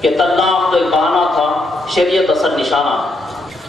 کہ طلاق تو ایک بہانہ تھا شریعت اثر نشانہ۔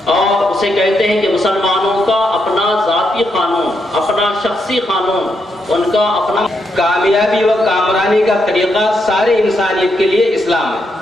اور اسے کہتے ہیں کہ مسلمانوں کا اپنا ذاتی قانون اپنا شخصی قانون ان کا اپنا کامیابی و کامرانی کا طریقہ سارے انسانیت کے لیے اسلام ہے۔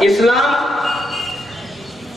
اسلام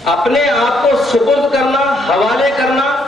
اپنے آپ کو سپرد کرنا حوالے کرنا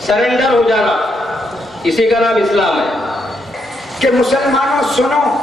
سرنڈر ہو جانا اسی کا نام اسلام ہے۔ کہ مسلمانوں سنو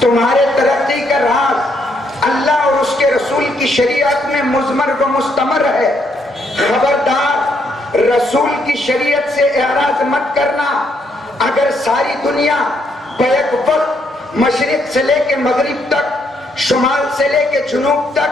تمہارے ترقی کا راز اللہ اور اس کے رسول کی شریعت میں مزمر و مستمر ہے۔ خبردار، رسول کی شریعت سے اعراض مت کرنا۔ اگر ساری دنیا بیک وقت مشرق سے لے کے مغرب تک، شمال سے لے کے جنوب تک،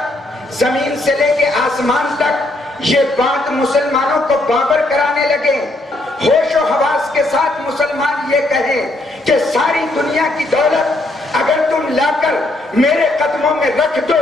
زمین سے لے کے آسمان تک یہ بات مسلمانوں کو بابر کرانے لگے۔ ہوش و حواس کے ساتھ مسلمان یہ کہیں کہ ساری دنیا کی دولت اگر تم لا کر میرے قدموں میں رکھ دو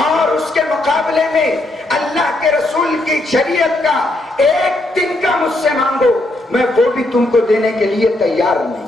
اور اس کے مقابلے میں اللہ کے رسول کی شریعت کا ایک دن کا مجھ سے مانگو، میں وہ بھی تم کو دینے کے لیے تیار نہیں۔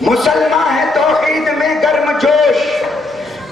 مسلمان ہے توحید میں گرم جوش،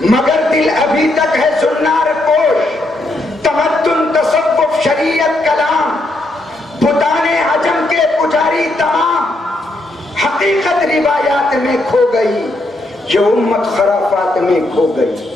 مگر دل ابھی تک ہے میں کھو گئی جو امت خرافات میں کھو گئی۔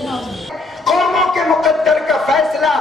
قوموں کے مقدر کا فیصلہ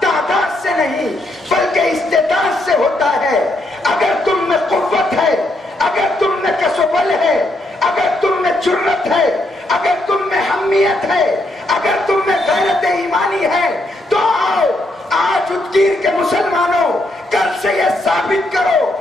تعداد سے نہیں، بلکہ استطاعت سے ہوتا ہے۔ اگر تم میں قوت ہے، اگر تم میں کسبل ہے، اگر تم میں جرت ہے، اگر تم میں حمیت ہے، اگر تم میں غیرت ایمانی ہے، تو آؤ، آج اتگیر کے مسلمانوں، کل سے یہ ثابت کرو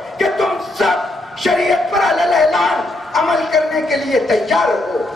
کرنے کے لیے تیار ہو۔